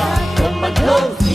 ลาดค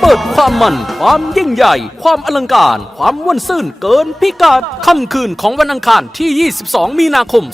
เบิดความมัน ความยิ่งใหญ่ ความอลังการ ความม่วนซื่นเกินพิกัดค่ำคืนของวันอังคารที่ 22 มีนาคม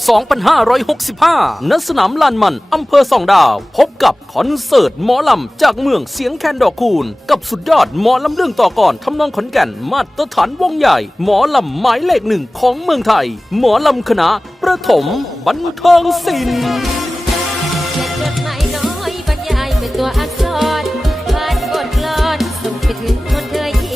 2565 ณ สนามลานมันอำเภอสองดาว พบกับคอนเสิร์ตหมอลำ จากเมืองเสียงแคนดอกคูณ กับสุดยอดหมอลำเรื่องต่อก่อนทำนองขอนแก่นมาตรฐานวงใหญ่ หมอลำหมายเลขหนึ่งของเมืองไทย หมอลำคณะประถมบันเทิงศิลป์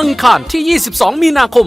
อังคารที่ 22 มีนาคม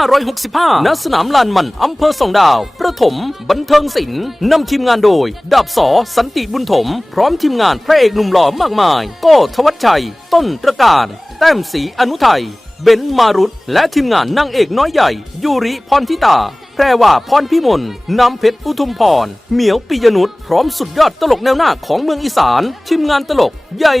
2565 ณ สนามลานมัน อำเภอสองดาว ประถม บันเทิงศิลป์นำทีมงานโดย ดาบสอสันติบุญถม พร้อมทีมงานพระเอกหนุ่มหล่อมากมาย โก้ทวัชชัย ต้นตระการ แต้มสีอนุไทย เบนมารุตและทีมงานนางเอกน้อยใหญ่ ยูริพรทิตาแพรว่าพรพิมลนำเพชรอุทุมพร เหมียวปิยนุษพร้อมสุดยอดตลกแนวหน้าของเมืองอีสานทีมงานตลกยาย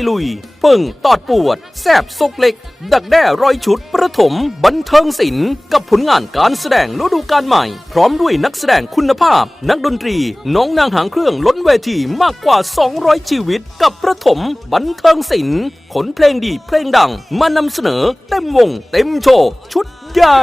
ลุย ปิ่งตอดปวด แซบซกเล็ก ดักแด้ร้อยชุด ประถม บันเทิงศิลป์กับผลงานการแสดงฤดูกาลใหม่ พร้อมด้วยนักแสดงคุณภาพ นักดนตรี น้องนางหางเครื่องล้นเวทีมากกว่า 200 ชีวิต กับประถม บันเทิงศิลป์ขนเพลงดีเพลงดัง มานำเสนอเต็มวง เต็มโชว์ ชุดใหญ่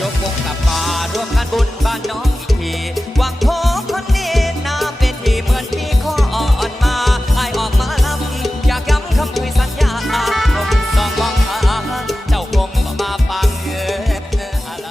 ยกวงกลับมาร่วมงานบุญบ้านน้อง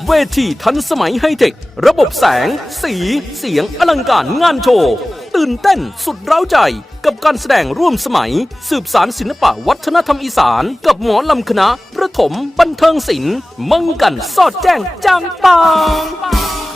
เวทีทันสมัยไฮเทค ระบบแสง สี เสียงอลังการงานโชว์ ตื่นเต้นสุดเร้าใจ กับการแสดงร่วมสมัย สืบสารศิลปะวัฒนธรรมอีสาน กับหมอลำคณะประถมบันเทิงศิลป์มังกันสอดแจ้งจางปาง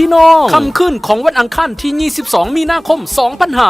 พี่น้องคำขึ้นของวันอังคารที่ 22 มีนาคม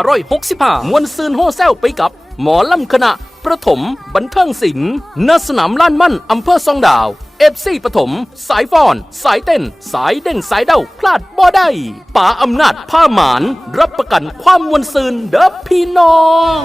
2565มวนซืนโฮแซลไปกับ หมอลำคณะประถม บันเทิงศิลป์ณสนามล้านมั่นอำเภอซองดาวเอฟซีปฐม สายฟอน สายเต้น สายเด้งสายเด้าพลาดบ่ได้ป๋าอำนาจผ้าหมาน รับประกันความมวลซืนเด้อพี่น้อง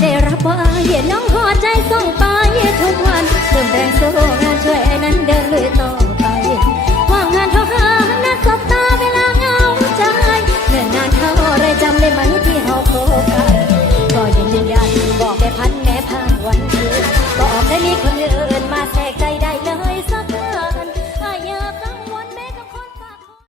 ได้รับว่าเห็นน้องหัวใจส่งไป